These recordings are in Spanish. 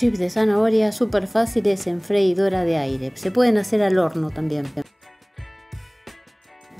Chips de zanahoria súper fáciles en freidora de aire. Se pueden hacer al horno también.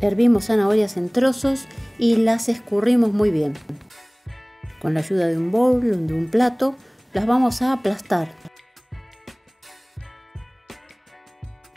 Hervimos zanahorias en trozos y las escurrimos muy bien. Con la ayuda de un bowl, de un plato, las vamos a aplastar.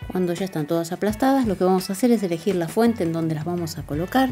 Cuando ya están todas aplastadas, lo que vamos a hacer es elegir la fuente en donde las vamos a colocar.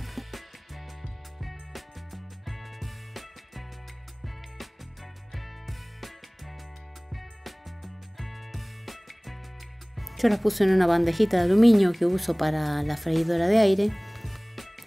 Yo las puse en una bandejita de aluminio que uso para la freidora de aire.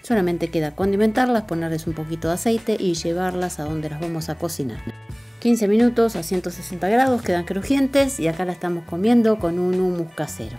Solamente queda condimentarlas, ponerles un poquito de aceite y llevarlas a donde las vamos a cocinar. 15 minutos a 160 grados, quedan crujientes y acá la estamos comiendo con un hummus casero.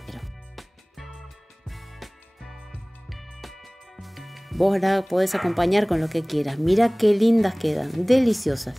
Vos la podés acompañar con lo que quieras. Mira qué lindas quedan, deliciosas.